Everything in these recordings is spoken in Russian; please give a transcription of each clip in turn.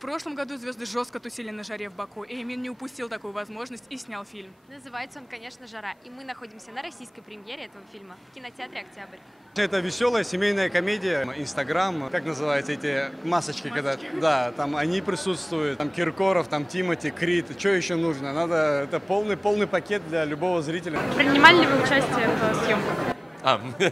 В прошлом году звезды жестко тусили на жаре в Баку, и Эмин не упустил такую возможность и снял фильм. Называется он, конечно, «Жара». И мы находимся на российской премьере этого фильма в кинотеатре «Октябрь». Это веселая семейная комедия. Инстаграм, как называются эти масочки, когда, да, там они присутствуют, там Киркоров, там Тимати, Крит, что еще нужно? Надо, это полный, полный пакет для любого зрителя. Принимали ли вы участие в съемках? А,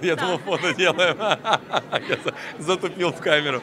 я думал, фото делаем. Я затупил в камеру.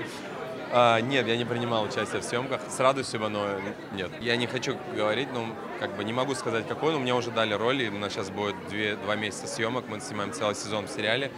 А, нет, я не принимал участие в съемках. С радостью бы, но нет. Я не хочу говорить, но как бы не могу сказать, какой, но мне уже дали роли. У нас сейчас будет две, два месяца съемок. Мы снимаем целый сезон в сериале.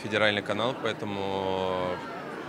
Федеральный канал, поэтому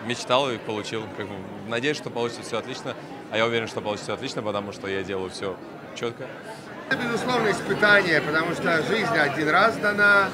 мечтал и получил. Как бы, надеюсь, что получится все отлично. А я уверен, что получится отлично, потому что я делаю все четко. Это, безусловно, испытание, потому что жизнь один раз дана,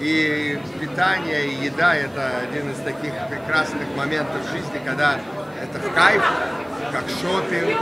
и питание, и еда – это один из таких прекрасных моментов жизни, когда это кайф, как шопинг.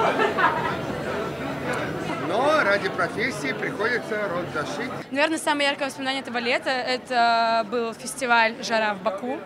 Но ради профессии приходится рот зашить. Наверное, самое яркое воспоминание этого лета – это был фестиваль «Жара» в Баку,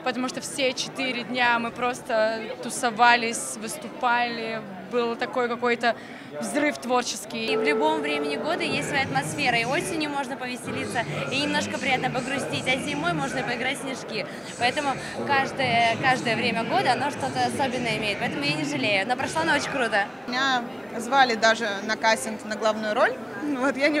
потому что все четыре дня мы просто тусовались, выступали, был такой какой-то взрыв творческий. И в любом времени года есть своя атмосфера. И осенью можно повеселиться, и немножко приятно погрустить, а зимой можно поиграть в снежки. Поэтому каждое, каждое время года оно что-то особенное имеет. Поэтому я не жалею. Но прошло оно очень круто. Меня звали даже на кастинг на главную роль. Вот я не,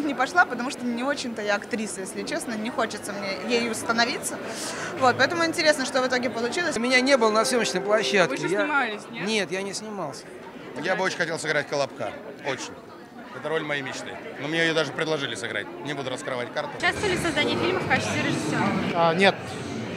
не пошла, потому что не очень-то я актриса, если честно. Не хочется мне ею становиться. Вот, поэтому интересно, что в итоге получилось. Меня не было на съемочной площадке. Вы же Я- снимались, нет? Нет, я не снимался. Я бы очень хотел сыграть Колобка. Очень. Это роль моей мечты. Но мне ее даже предложили сыграть. Не буду раскрывать карту. Участвовали в создании фильма в качестве режиссера? А, нет,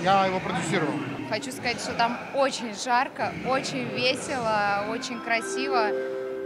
я его продюсировал. Хочу сказать, что там очень жарко, очень весело, очень красиво.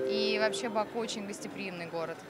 И вообще Баку очень гостеприимный город.